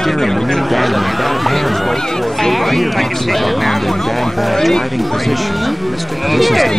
steering the new bag in bad hands. Gearboxes are found in bad driving position. This is the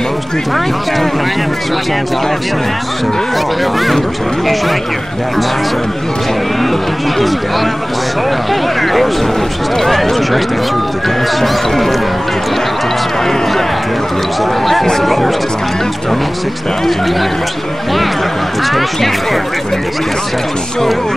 most two-component exercise I've seen so far. Are really shocking. That NASA and field are really keeping down quiet around. Our solar system has just entered the dense central limit of the galactic spiral for the first time in 26,000 years. And the gravitational effect from this dense central core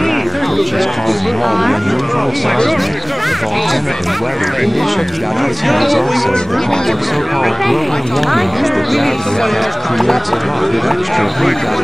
which is causing all the unusual seismic, volcanic, and weather conditions that ice has also the cause of so-called global warming. as the gravity effect creates a lot. Of extra heat that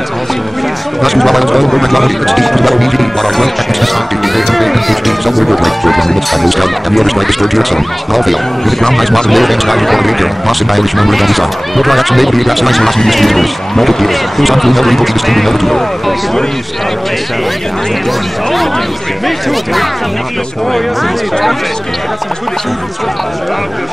is also a factor. Looks like and the others might disturb your son. Now fail. With the ground nice modern little things value for a drinker. Mass in violation number of the son. No dry action label relapse nice last minute users. No good deal. Who's on food never evil to distinguish another duo.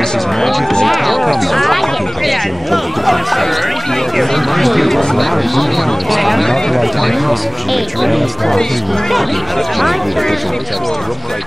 This is magic. The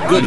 Good.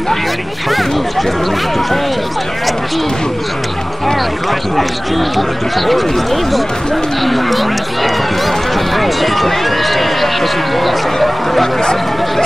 We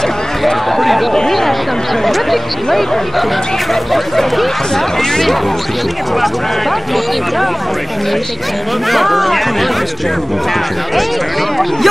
have some terrific flavors here. Pizza,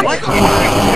buffalo